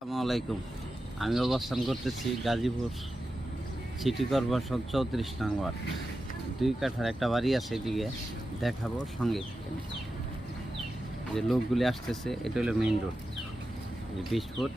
আসসালামু আলাইকুম। আমি অবস্থান করতেছি গাজীপুর সিটি কর্পোরেশন চৌত্রিশ নং দুই কাঠার একটা বাড়ি আছে এদিকে, দেখাবো সঙ্গে। যে লোকগুলি আসতেছে, এটা হলো মেইন রোড বিশ ফুট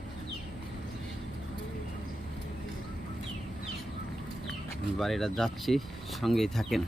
বাড়িটা যাচ্ছি, সঙ্গেই থাকেন।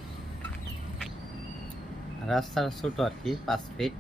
রাস্তাটা ছোট আর কি, পাঁচ ফিট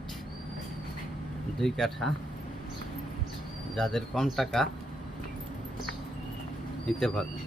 দুই কাঠা। যাদের কম টাকা নিতে পারবে।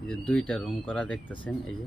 এই যে দুইটা রুম করা দেখতেছেন, এই যে।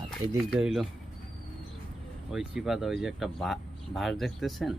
আর এদিক হইল ওই চিপাদা ওই যে একটা বা- বাঁশ দেখতেছেন?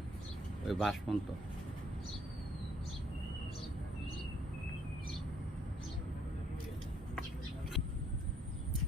ওই বাঁশ পর্যন্ত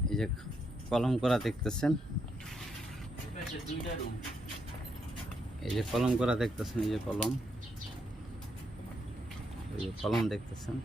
এই যে কলম করা দেখতেছেন? এই যে কলম করা দেখতেছেন এই যে কলম। এই যে কলম দেখতেছেন।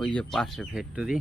ওই যে পাশে ফ্যাক্টরি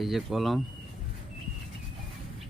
এই যে কলম।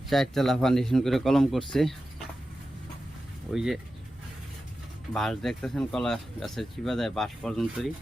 চারতলা ফাউন্ডেশন করে কলম করছে। ওই যে বাঁশ দেখতেছেন, কলা গাছের চিপা দেয় বাঁশ পর্যন্তই।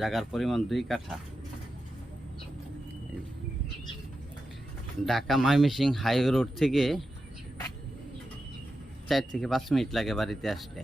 জায়গার পরিমাণ দুই কাঠা। ঢাকা ময়মনসিং হাইওয়ে রোড থেকে চার থেকে পাঁচ মিনিট লাগে বাড়িতে আসলে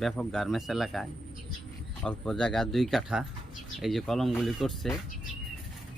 ব্যাপক গার্মেন্টস এলাকায়। অল্প জায়গা, দুই কাঠা। এই যে কলমগুলি করছে,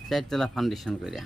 চারতলা ফাউন্ডেশন করে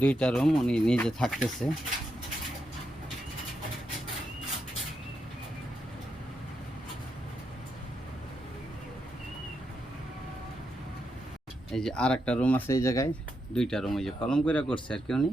দুইটা রুম উনি নিজে থাকতেছে। এই যে আর একটা রুম আছে এই জায়গায়, দুইটা রুম এই যে কলম করে করছে আর কি উনি।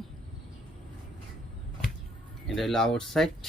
এটা হলো আউটসাইড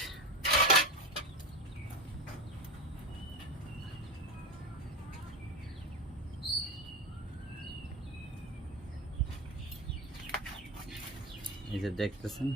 এই যে দেখতেছেন,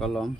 কলম।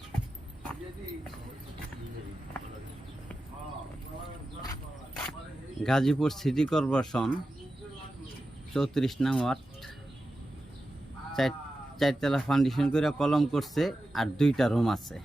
গাজীপুর সিটি কর্পোরেশন, চৌত্রিশ নং ওয়ার্ড, চার, চারতলা ফাউন্ডেশন করে কলম করছে আর দুইটা রুম আছে।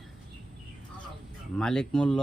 মালিক মূল্য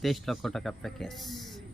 তেইশ লক্ষ টাকা প্যাকেজ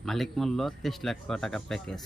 মালিক মূল্য তেইশ লক্ষ টাকা প্যাকেজ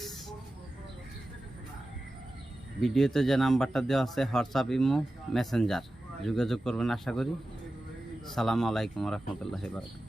ভিডিওতে যে নাম্বারটা দেওয়া আছে, হোয়াটসঅ্যাপ, ইমো মেসেঞ্জার যোগাযোগ করবেন আশা করি। সালাম আলাইকুম রহমতুল্লাহ বারকাত